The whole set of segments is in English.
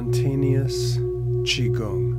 Spontaneous Qigong.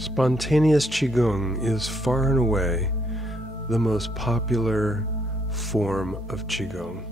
Spontaneous Qigong is far and away the most popular form of Qigong.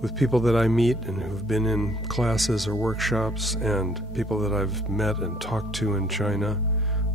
With people that I meet and who've been in classes or workshops, and people that I've met and talked to in China.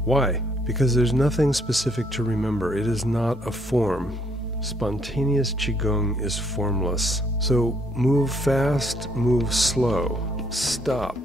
Why? Because there's nothing specific to remember. It is not a form. Spontaneous Qigong is formless. So move fast, move slow, stop,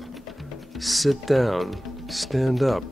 sit down, stand up,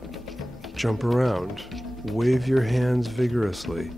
jump around, wave your hands vigorously,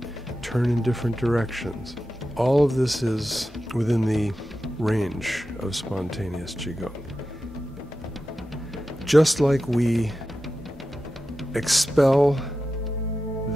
turn in different directions. All of this is within the range of spontaneous Qigong. Just like we expel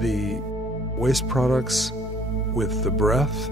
the waste products with the breath,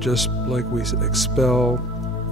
just like we expel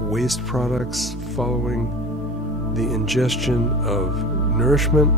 waste products following the ingestion of nourishment.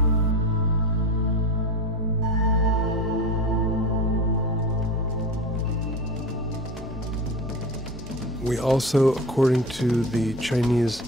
We also, according to the Chinese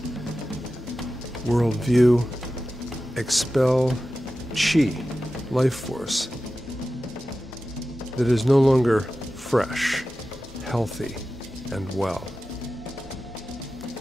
worldview, expel qi, life force, that is no longer fresh, healthy, and well.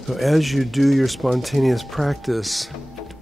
So, as you do your spontaneous practice,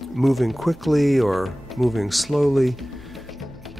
moving quickly or moving slowly,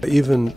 even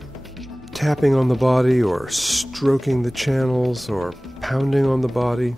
tapping on the body or stroking the channels or pounding on the body,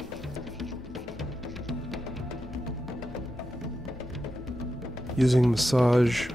using massage,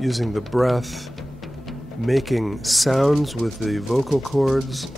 using the breath, making sounds with the vocal cords,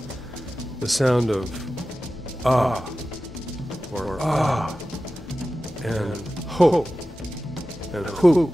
the sound of ah or ah, and ho, and hu,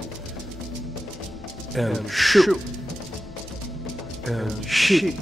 and shu, and she,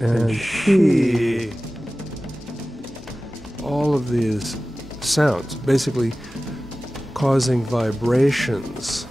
and she. All of these sounds basically causing vibrations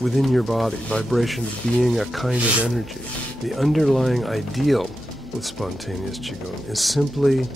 within your body, vibrations being a kind of energy. The underlying ideal with spontaneous Qigong is simply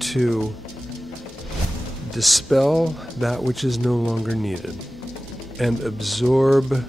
to dispel that which is no longer needed and absorb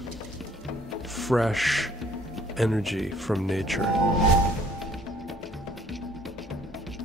fresh energy from nature.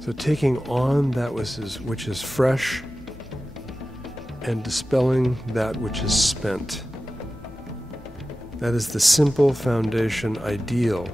So, taking on that which is, which is fresh and dispelling that which is spent. That is the simple foundation ideal,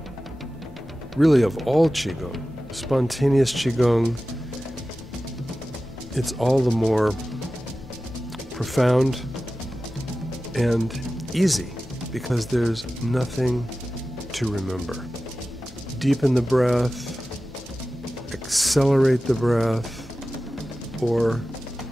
really, of all Qigong. Spontaneous Qigong it's all the more profound and easy because there's nothing to remember. Deepen the breath, accelerate the breath, or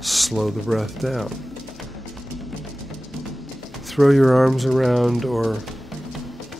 slow the breath down. Throw your arms around or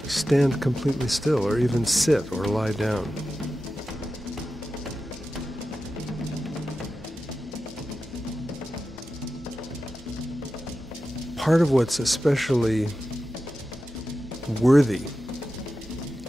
stand completely still, or even sit or lie down. part of what's especially worthy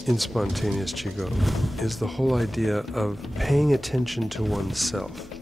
in spontaneous Qigong is the whole idea of paying attention to oneself.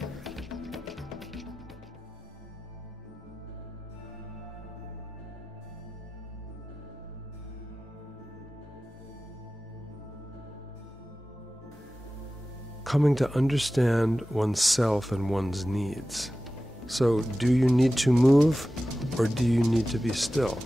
Coming to understand oneself and one's needs. So, do you need to move or do you need to be still?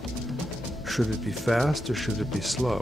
Should it be fast or should it be slow?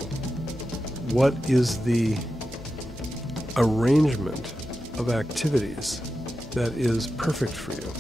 What is the arrangement of activities that is perfect for you?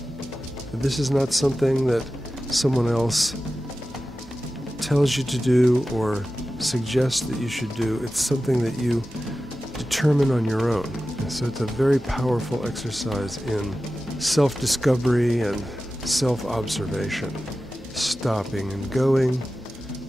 This is not something that someone else tells you to do or suggests that you should do. It's something that you determine on your own. So it's a very powerful exercise in self discovery and self observation, stopping and going,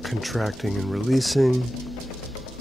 contracting and releasing,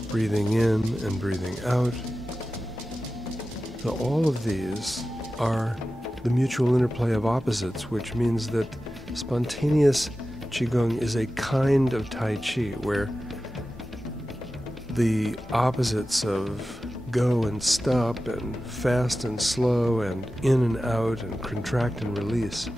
breathing in and breathing out. So, all of these are the mutual interplay of opposites, which means that spontaneous Qigong is a kind of Tai Chi where the opposites of go and stop and fast and slow and in and out and contract and release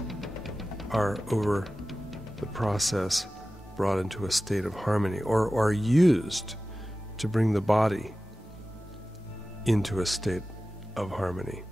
are over the process brought into a state of harmony or are used to bring the body into a state of harmony.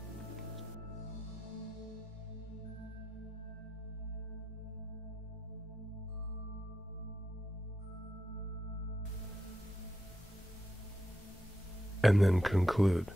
And then conclude.